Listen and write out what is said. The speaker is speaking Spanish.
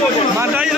batalla